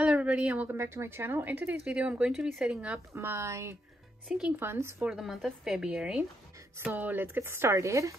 Hello everybody and welcome back to my channel. In today's video I'm going to be setting up my sinking funds for the month of February. So let's get started.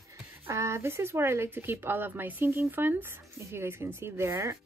Uh, this is where I like to keep all of my sinking funds, if you guys can see there.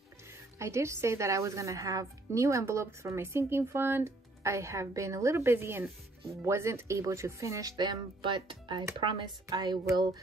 I did say that I was going to have new envelopes for my sinking fund. I have been a little busy and wasn't able to finish them, but I promise I will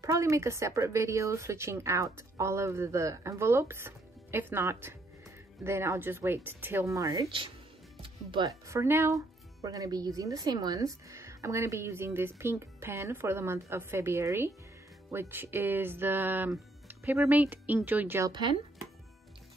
probably make a separate video switching out all of the envelopes. If not, then I'll just wait till March. But for now, we're going to be using the same ones. I'm going to be using this pink pen for the month of February, which is the Papermate Inkjoy Gel Pen.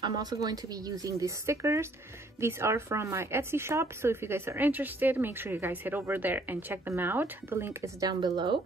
I'm also going to be using these stickers. These are from my Etsy shop, so if you guys are interested, make sure you guys head over there and check them out. The link is down below.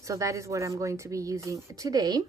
So that is what I'm going to be using today.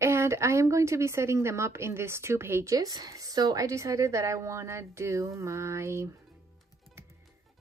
And I am going to be setting them up in these two pages. So I decided that I want to do my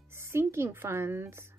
sinking funds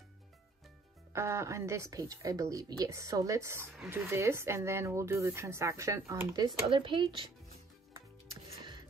uh, on this page, I believe. Yes, so let's do this and then we'll do the transaction on this other page.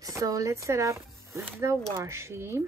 So let's set up the washi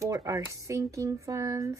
for our sinking funds.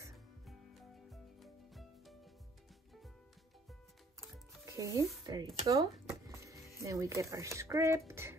Okay, there you go. Then we get our script.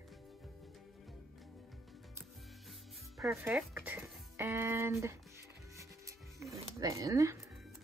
Perfect. And then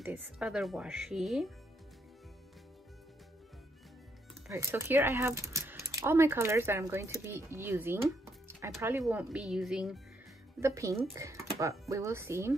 this other washi. All right, so here I have all my colors that I'm going to be using. I probably won't be using the pink, but we will see.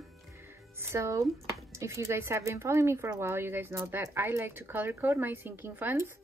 So if you guys have been following me for a while, you guys know that I like to color code my sinking funds.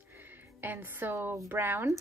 And so brown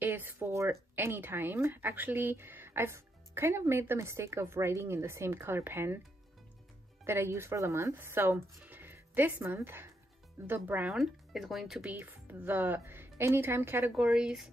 is for any time. Actually, I've kind of made the mistake of writing in the same color pen that I use for the month. So this month, the brown is going to be the anytime categories.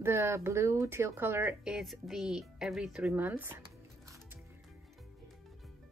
The blue teal color is the every three months.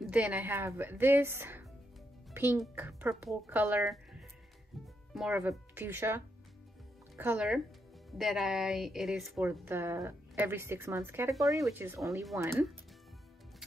Then I have this pink purple color, more of a fuchsia color that I, it is for the every six months category, which is only one.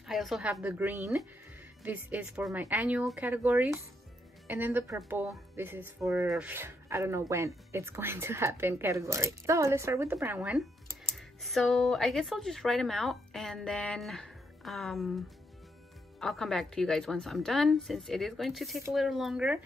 I also have the green. This is for my annual categories. And then the purple, this is for, I don't know when it's going to happen category. So let's start with the brown one. So I guess I'll just write them out and then um, I'll come back to you guys once I'm done since it is going to take a little longer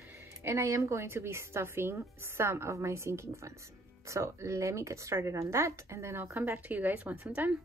and I am going to be stuffing some of my sinking funds. So let me get started on that and then I'll come back to you guys once I'm done.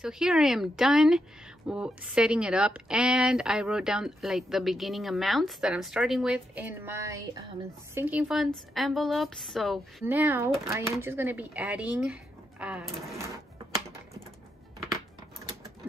So here I am done setting it up and I wrote down like the beginning amounts that I'm starting with in my um, sinking funds envelopes. So now I am just going to be adding um,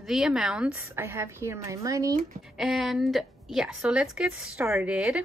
the amounts I have here my money. And yeah so let's get started.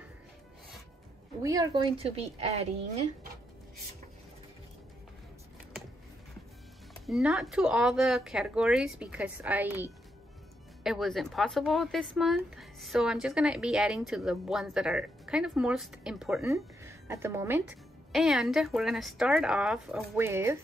We are going to be adding not to all the categories because I it wasn't possible this month. So I'm just gonna be adding to the ones that are kind of most important at the moment. And we're gonna start off with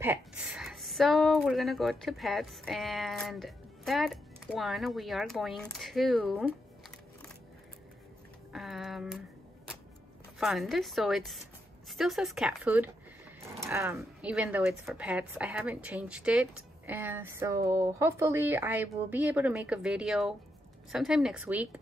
pets so we're gonna go to pets and that one we are going to um, fund. So it's still says cat food um, even though it's for pets. I haven't changed it and so hopefully I will be able to make a video sometime next week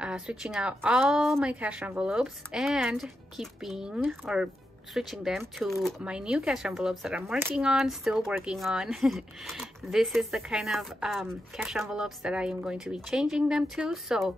uh, switching out all my cash envelopes and keeping or switching them to my new cash envelopes that I'm working on, still working on. this is the kind of um, cash envelopes that I am going to be changing them to. So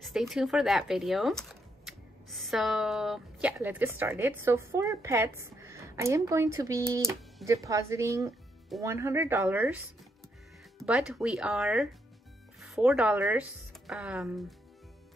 stay tuned for that video. So yeah, let's get started. So for pets, I am going to be depositing $100, but we are $4 um,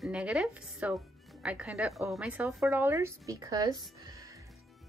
negative. So I kind of owe myself $4 because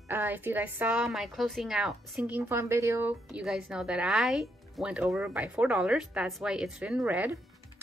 uh, if you guys saw my closing out sinking fund video, you guys know that I went over by $4. That's why it's in red.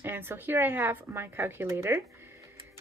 And so here I have my calculator.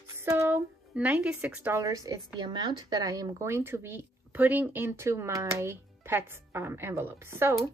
So $96 is the amount that I am going to be putting into my pets um, envelopes. So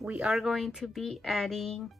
we are going to be adding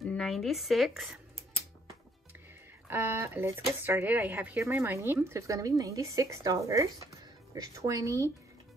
96 uh, let's get started i have here my money so it's going to be 96 dollars there's 20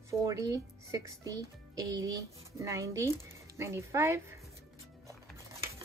40 60 80 90 95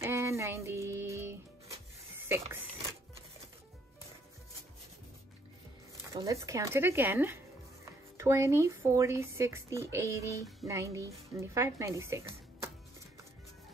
and 96 so let's count it again. 20 40 60 80 90 95 96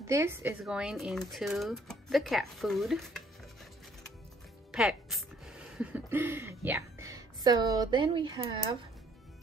this is going into the cat food. Pets. Yeah. So then we have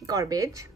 garbage.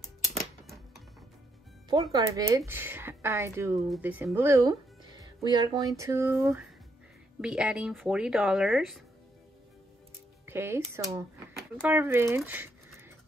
For garbage i do this in blue. We are going to be adding 40 dollars. Okay so garbage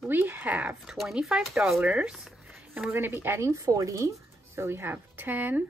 we have $25 and we're going to be adding 40 so we have 10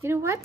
you know what?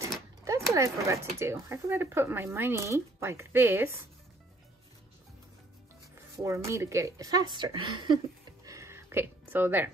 That's what I forgot to do. I forgot to put my money like this for me to get it faster so there.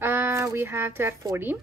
Uh, we have to add 40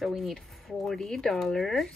so we need $40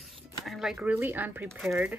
I'm like really unprepared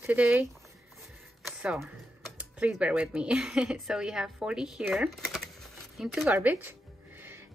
today. So please bear with me. So we have 40 here into garbage.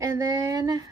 And then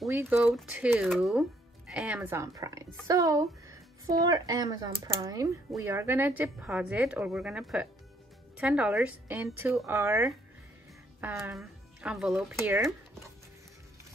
we go to Amazon Prime. So for Amazon Prime we are gonna deposit or we're gonna put ten dollars into our um, envelope here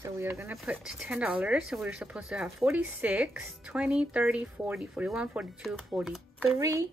so we are gonna put ten dollars so we're supposed to have 46 20 30 40 41 42 43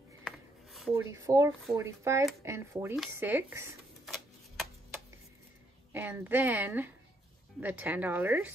44 45 and 46 and then the $10.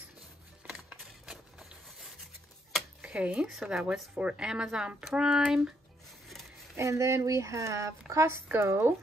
Okay, so that was for Amazon Prime. And then we have Costco,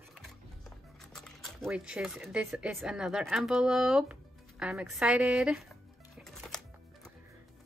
which is, this is another envelope. I'm excited.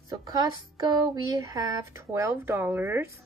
So Costco, we have $12.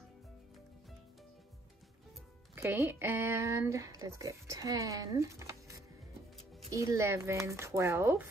Okay, and let's get 10. 11 12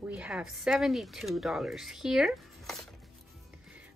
we have 72 dollars here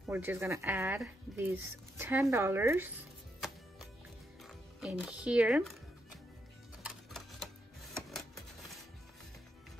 we're just gonna add these ten dollars in here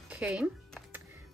okay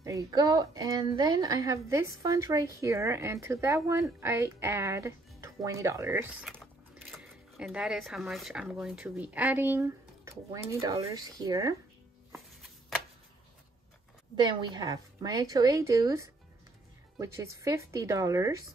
there you go and then I have this fund right here and to that one I add $20 and that is how much I'm going to be adding $20 here then we have my HOA dues, which is $50.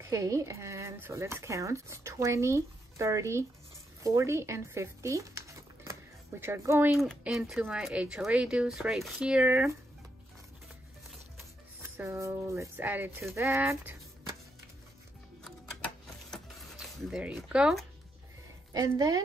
Okay, and so let's count. it's 20, 30, 40, and 50, which are going into my HOA dues right here. So let's add it to that. There you go. And then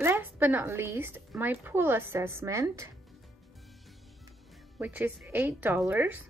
last but not least my pool assessment which is eight dollars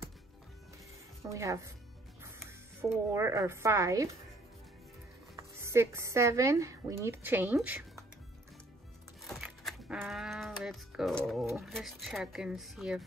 we have four or five six seven we need change uh, let's go let's check and see if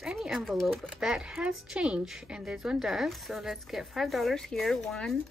there's any envelope that has change and this one does so let's get five dollars here one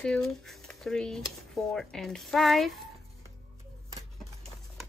two three four and five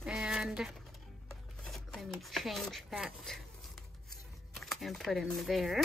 and let me change that and put him there.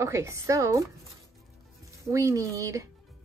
Okay, so we need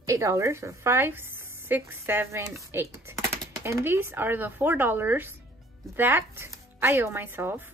eight dollars or five, six, seven, eight. And these are the four dollars that I owe myself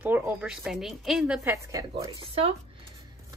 for overspending in the pets category. So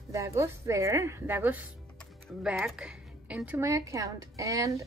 that goes there. That goes back into my account and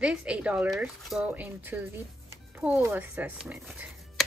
this eight dollars go into the pool assessment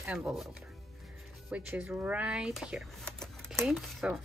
envelope which is right here okay so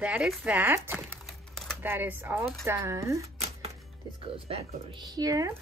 that is that that is all done this goes back over here.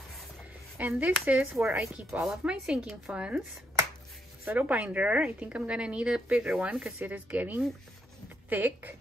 And this is where I keep all of my sinking funds. Little binder. I think I'm gonna need a bigger one because it is getting thick.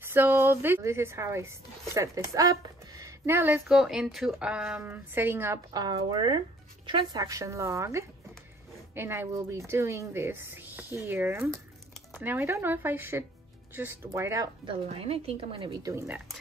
So this this is how i set this up. Now let's go into um setting up our transaction log. And i will be doing this here. Now i don't know if i should just white out the line. I think i'm going to be doing that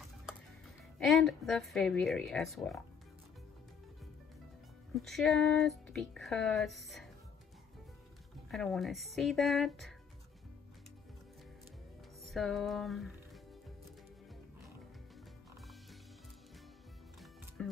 and the february as well just because I don't want to see that. So, um,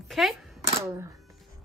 okay, so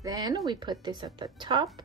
then we put this at the top.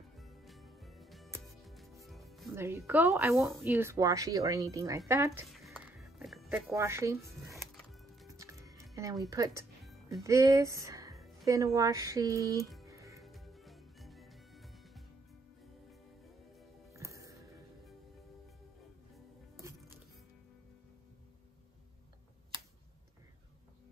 There you go. I won't use washi or anything like that, like thick washi. And then we put this thin washi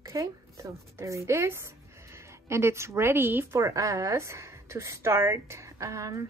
okay so there it is. And it's ready for us to start um,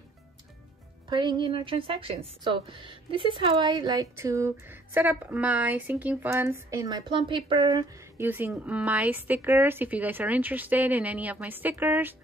putting in our transactions. So this is how I like to set up my sinking funds in my plum paper using my stickers. If you guys are interested in any of my stickers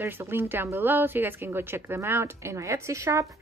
there's a link down below so you guys can go check them out in my Etsy shop.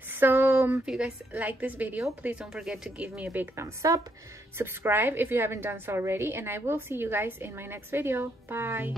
So if you guys like this video please don't forget to give me a big thumbs up. Subscribe if you haven't done so already and i will see you guys in my next video. Bye